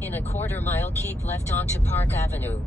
In a quarter mile keep left onto Park Avenue.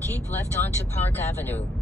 Keep left onto Park Avenue.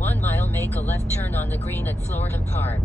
One mile make a left turn on the green at Florida Park.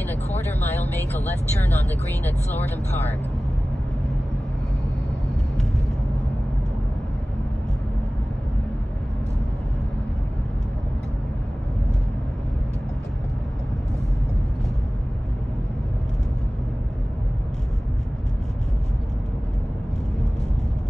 In a quarter mile make a left turn on the green at Florida Park.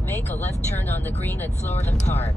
Make a left turn on the green at Florida Park.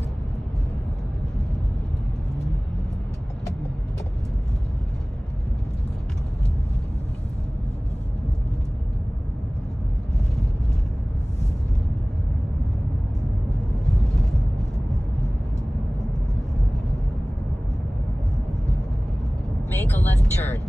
Make a left turn.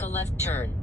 Make a left turn.